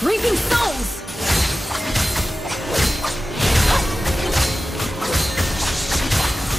Reaping souls.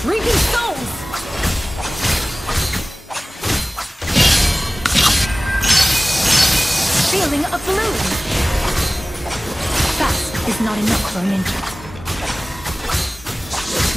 Reaping souls. Feeling a bloom. Fast is not enough for a ninja.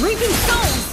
Reaping souls.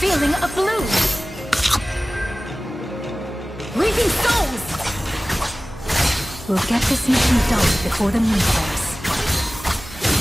Feeling a bloom. Reaping souls. We'll get this mission done before the moon falls.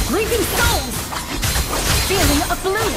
Reaping souls. Feeling a blue!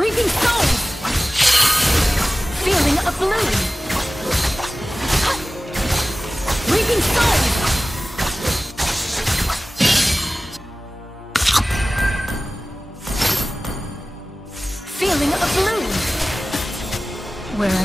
Reaping souls! Feeling a bloom!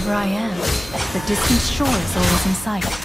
Wherever I am, the distant shore is always in sight.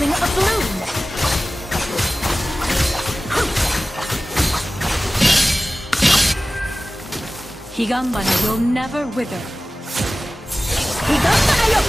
Feeling a bloom! Higanbana will never wither. Higanbana yo!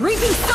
Reaping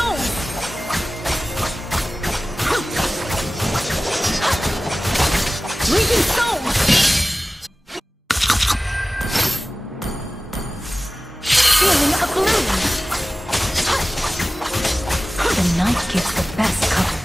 Feeling a bloom! The night gives the best cover.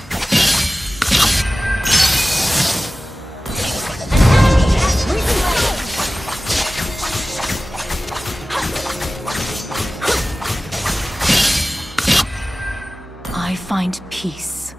I find peace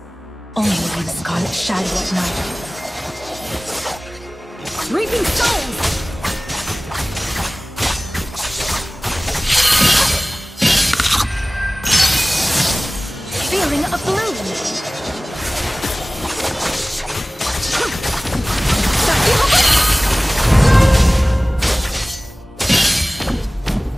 only in the Scarlet Shadow at night. Reaping souls! Feeling a bloom!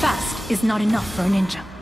Fast is not enough for a ninja.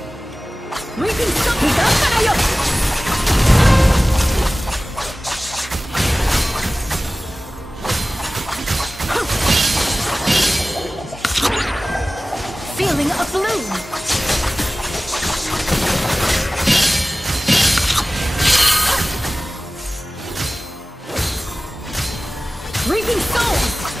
Reaping souls!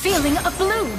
Feeling a bloom!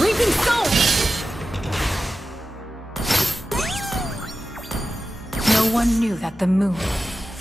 Reaping souls! No one knew that the moon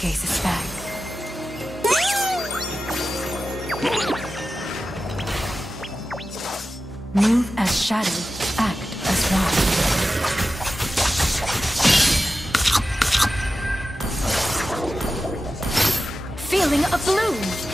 gazes back. Move as shadow, act as one. Feeling a bloom.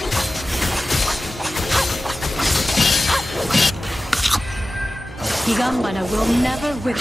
Higanbana will never wither.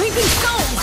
Reaping souls!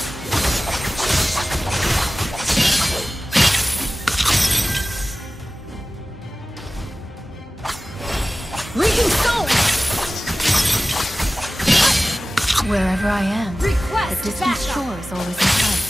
Reaping souls! Wherever I am, Request the distant shore is always in sight.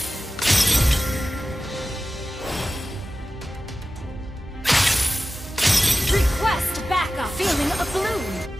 Request backup. Feeling a bloom.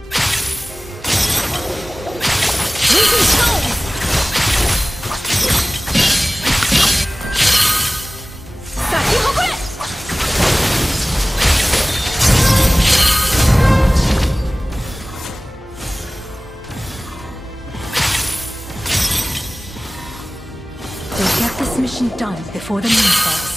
Before the moon falls.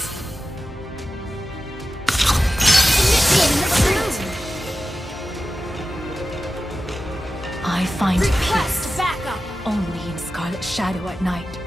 I find Request peace backup. only in Scarlet Shadow at night.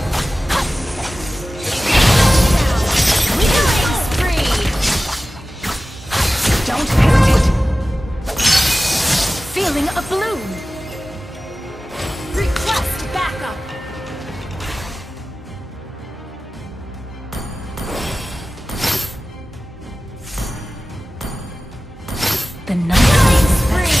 The night spree.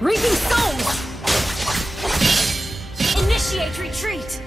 Reaping souls. Initiate retreat.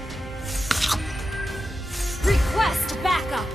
Request backup.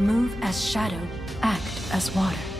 Move as shadow, act as water.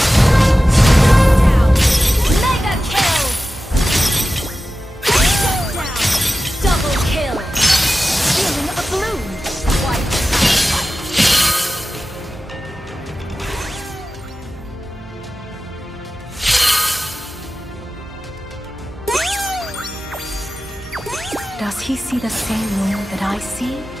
Does he see the same moon that I see?